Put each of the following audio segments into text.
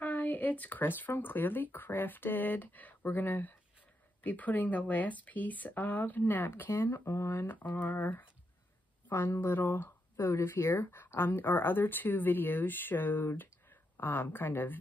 Hi, it's Chris from Klearly Krafted. We're going to be putting the last piece of napkin on our fun little votive here. Um, our other two videos showed um, kind of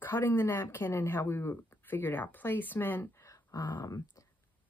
cutting the napkin and how we figured out placement. Um,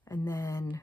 and then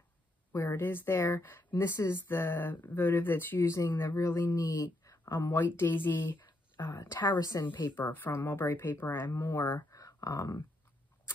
where it is there. And this is the votive that's using the really neat um, White Daisy uh, paper from Mulberry Paper and More. Um,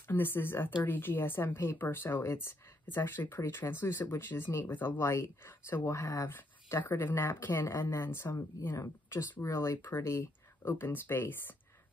and this is a 30 GSM paper, so it's it's actually pretty translucent, which is neat with a light. So we'll have decorative napkin and then some, you know, just really pretty open space.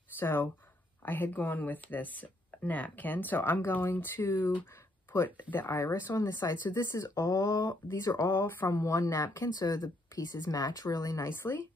So I had gone with this napkin. So I'm going to put the iris on the side. So this is all, these are all from one napkin. So the pieces match really nicely.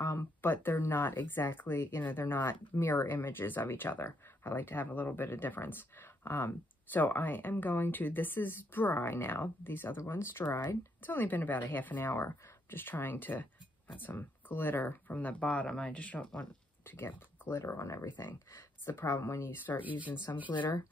Um, but they're not exactly, you know, they're not mirror images of each other. I like to have a little bit of difference. Um, so I am going to, this is dry now. These other ones dried. It's only been about a half an hour. I'm just trying to, got some glitter from the bottom. I just don't want to get glitter on everything. It's the problem when you start using some glitter.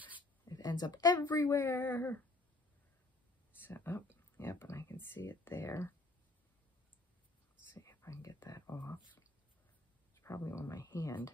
It ends up everywhere. So, oh, yep, and I can see it there. I can get that off. It's probably on my hand.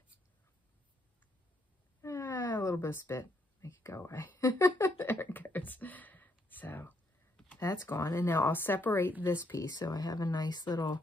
Ah, a little bit of spit. Make it go away. there it goes. So, that's gone. And now I'll separate this piece. So I have a nice little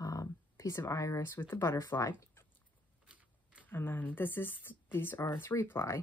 um, piece of iris with the butterfly. And then this is, these are three ply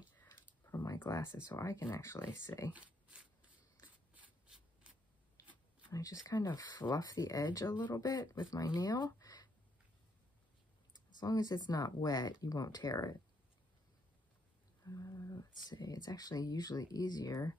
for my glasses so I can actually see. I just kind of fluff the edge a little bit with my nail. As long as it's not wet, you won't tear it. Uh, let's see, it's actually usually easier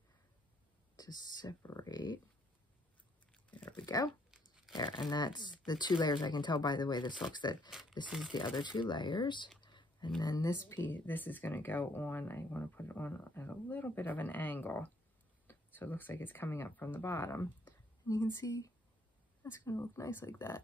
to separate. There we go. There, and that's the two layers. I can tell by the way this looks that this is the other two layers. And then this piece, this is going to go on, I want to put it on at a little bit of an angle. So it looks like it's coming up from the bottom. And you can see that's to look nice like that.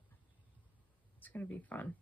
It's going to be fun.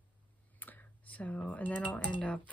So, and then I'll end up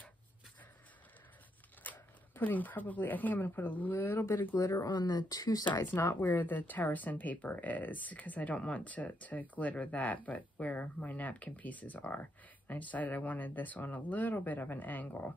putting probably, I think I'm going to put a little bit of glitter on the two sides, not where the Tarasin paper is, because I don't want to, to glitter that, but where my napkin pieces are. I decided I wanted this on a little bit of an angle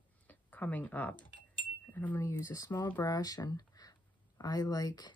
coming up. And I'm going to use a small brush and I like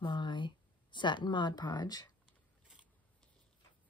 my satin Mod Podge.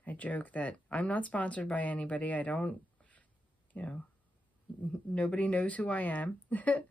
I joke that I'm not sponsored by anybody. I don't, you know, nobody knows who I am.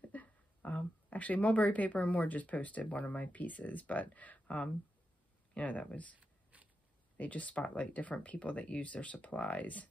um, actually, Mulberry Paper and More just posted one of my pieces, but, um, you know, that was, they just spotlight different people that use their supplies.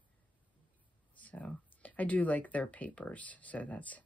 So I do like their papers. So that's,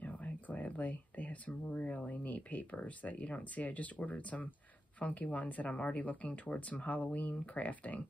you know, I gladly, they have some really neat papers that you don't see. I just ordered some funky ones that I'm already looking towards some Halloween crafting.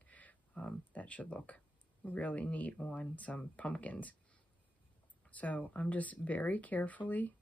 Um, that should look really neat on some pumpkins. So I'm just very carefully,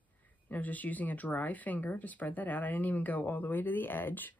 you know, just using a dry finger to spread that out. I didn't even go all the way to the edge.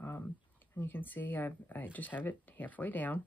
Um, and you can see I've, I just have it halfway down.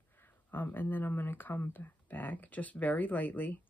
Um, and then I'm going to come back just very lightly,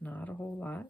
not a whole lot.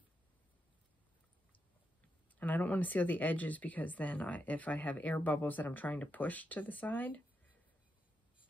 And I don't want to seal the edges because then I, if I have air bubbles that I'm trying to push to the side,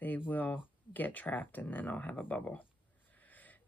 they will get trapped and then I'll have a bubble.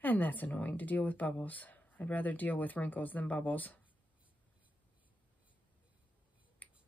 And that's annoying to deal with bubbles. I'd rather deal with wrinkles than bubbles.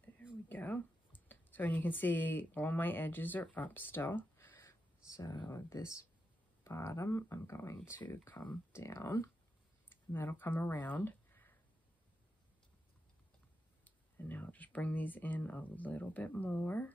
There we go. So and you can see all my edges are up still. So this bottom, I'm going to come down and that'll come around. And now I'll just bring these in a little bit more.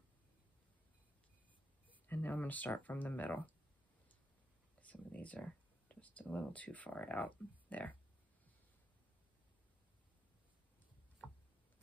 And now I'm going to start from the middle. Some of these are just a little too far out there.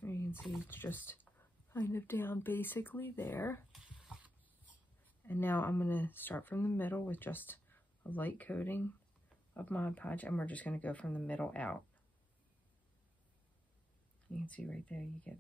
You can see it's just kind of down basically there. And now I'm going to start from the middle with just a light coating of Mod Podge, and we're just going to go from the middle out. You can see right there, you get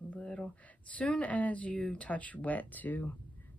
a little, soon as you touch wet to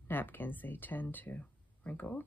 napkins, they tend to wrinkle.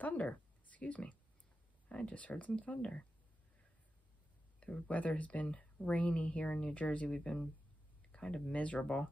Thunder, excuse me. I just heard some thunder. the weather has been rainy here in New Jersey. We've been kind of miserable.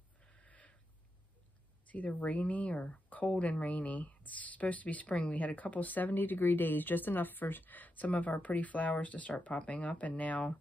It's either rainy or cold and rainy. It's supposed to be spring. We had a couple 70 degree days, just enough for some of our pretty flowers to start popping up. And now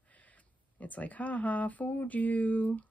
it's like, haha, fooled you.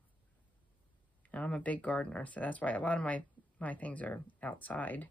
And I'm a big gardener, so that's why a lot of my, my things are outside.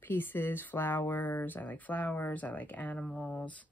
Pieces, flowers. I like flowers. I like animals.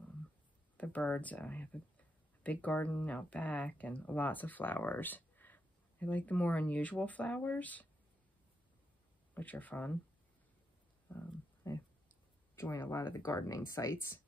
Um, the birds. I have a big garden out back and lots of flowers. I like the more unusual flowers, which are fun. Um, I join a lot of the gardening sites.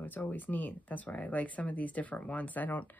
So it's always neat. That's why I like some of these different ones. I don't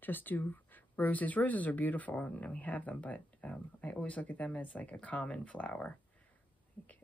just do roses. Roses are beautiful and we have them, but um, I always look at them as like a common flower.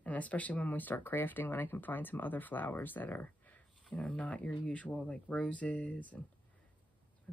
And especially when we start crafting, when I can find some other flowers that are, you know, not your usual, like roses. And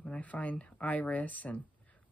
when I find iris and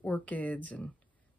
orchids and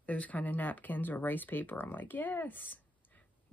those kind of napkins or rice paper, I'm like, yes,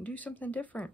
do something different.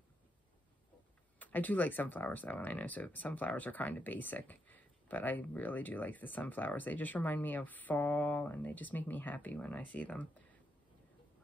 I do like sunflowers though, and I know so sunflowers are kind of basic, but I really do like the sunflowers. They just remind me of fall, and they just make me happy when I see them.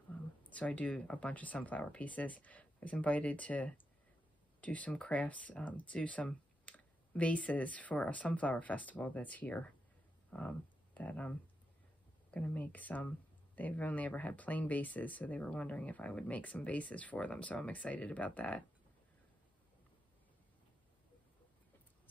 Um, so I do a bunch of sunflower pieces. I was invited to do some crafts, um, do some vases for a sunflower festival that's here. Um, that I'm going to make some. They've only ever had plain vases, so they were wondering if I would make some vases for them. So I'm excited about that.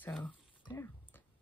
So, there.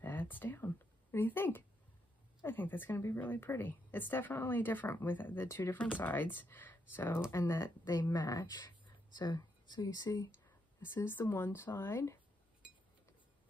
That's down. What do you think? I think that's going to be really pretty. It's definitely different with the two different sides. So, and that they match. So, so you see, this is the one side,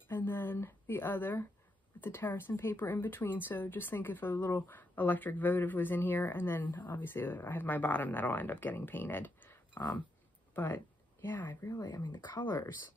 and then the other with the terracing paper in between. So just think if a little electric votive was in here, and then obviously I have my bottom that'll end up getting painted. Um, but yeah, I really, I mean, the colors.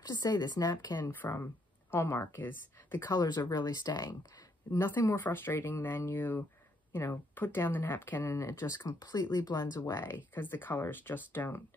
Have to say this napkin from Hallmark is, the colors are really staying. Nothing more frustrating than you, you know, put down the napkin and it just completely blends away because the colors just don't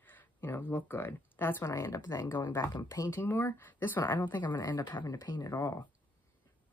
you know, look good. That's when I end up then going back and painting more. This one, I don't think I'm going to end up having to paint at all,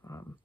um,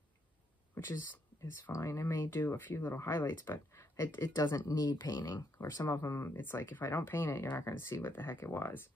which is, is fine. I may do a few little highlights, but it, it doesn't need painting. Or some of them, it's like, if I don't paint it, you're not going to see what the heck it was.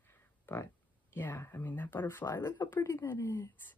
But, yeah, I mean, that butterfly, look how pretty that is.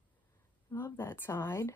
Love that side.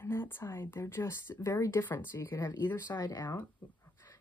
And that side, they're just very different. So you could have either side out.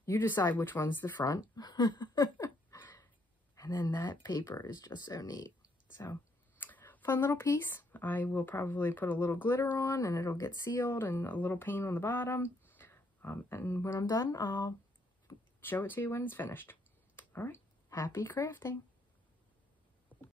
You decide which one's the front. and then that paper is just so neat. So, fun little piece. I will probably put a little glitter on and it'll get sealed and a little paint on the bottom. Um, and when I'm done, I'll show it to you when it's finished. All right. Happy crafting.